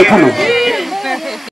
Chicano.